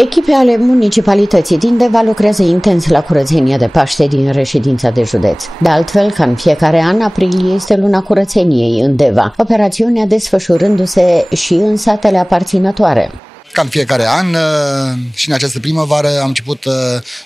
Echipe ale municipalității din Deva lucrează intens la curățenia de Paște din reședința de județ. De altfel, ca în fiecare an, aprilie este luna curățeniei în Deva, operațiunea desfășurându-se și în satele aparținătoare. Ca în fiecare an uh, și în această primăvară am început uh,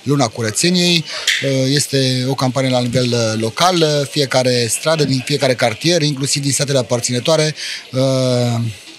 luna curățeniei. Uh, este o campanie la nivel local, fiecare stradă din fiecare cartier, inclusiv din satele aparținătoare,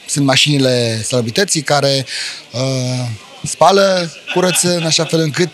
sunt mașinile salubrității care spală, curăță în așa fel încât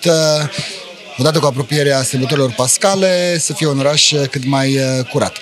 odată cu apropierea sărbătorilor pascale să fie un oraș cât mai curat.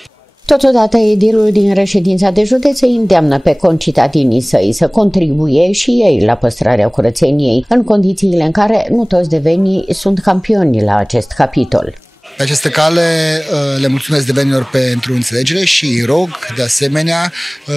Totodată, edilul din reședința de județ îi îndeamnă pe concitadinii săi să contribuie și ei la păstrarea curățeniei, în condițiile în care nu toți devenii sunt campioni la acest capitol. Pe aceste cale uh, le mulțumesc devenilor pentru înțelegere și îi rog, de asemenea, uh,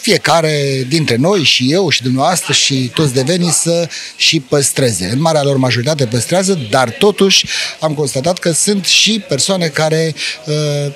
fiecare dintre noi și eu și dumneavoastră și toți devenii să și păstreze. În marea lor majoritate păstrează, dar totuși am constatat că sunt și persoane care uh,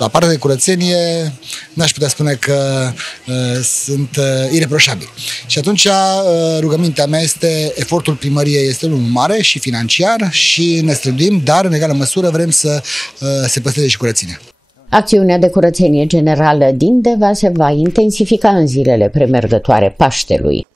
la partea de curățenie, n-aș putea spune că uh, sunt uh, ireproșabili. Și atunci uh, rugămintea mea este, efortul primăriei este unul mare și financiar și ne străduim, dar în egală măsură vrem să uh, se păstreze și curățenia. Acțiunea de curățenie generală din Deva se va intensifica în zilele premergătoare Paștelui.